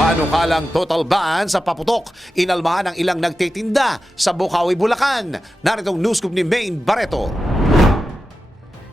Panukalang total ban sa paputok, inalmahan ang ilang nagtitinda sa Bukawi, Bulacan. Naritong news scoop ni Maine Barreto.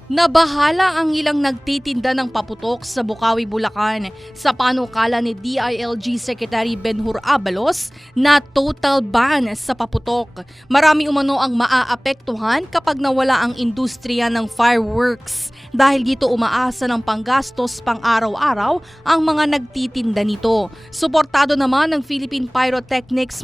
Nabahala ang ilang nagtitinda ng paputok sa Bukawi, Bulacan sa panukala ni DILG Secretary Benhur Abalos na total ban sa paputok. Marami umano ang maaapektuhan kapag nawala ang industriya ng fireworks dahil dito umaasa ng panggastos pang araw-araw ang mga nagtitinda nito. Suportado naman ng Philippine Pyrotechnics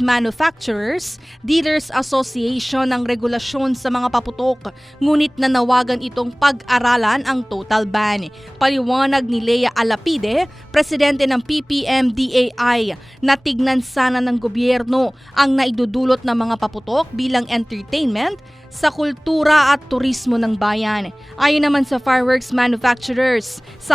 Manufacturers Dealers Association ng regulasyon sa mga paputok ngunit nanawagan itong pag-aralan ang total ban. Paliwanag ni Lea Alapide, presidente ng PPMDAI, na tignan sana ng gobyerno ang naidudulot ng mga paputok bilang entertainment sa kultura at turismo ng bayan. Ayon naman sa fireworks manufacturers, sa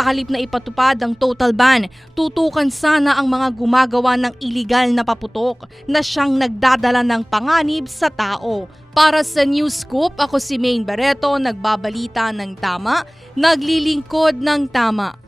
halip na ipatupad ang total ban, tutukan sana ang mga gumagawa ng iligal na paputok na siyang nagdadala ng panganib sa tao. Para sa News Scoop, ako si Maine Barreto, nagbabalita ng tama, naglilingkod ng tama.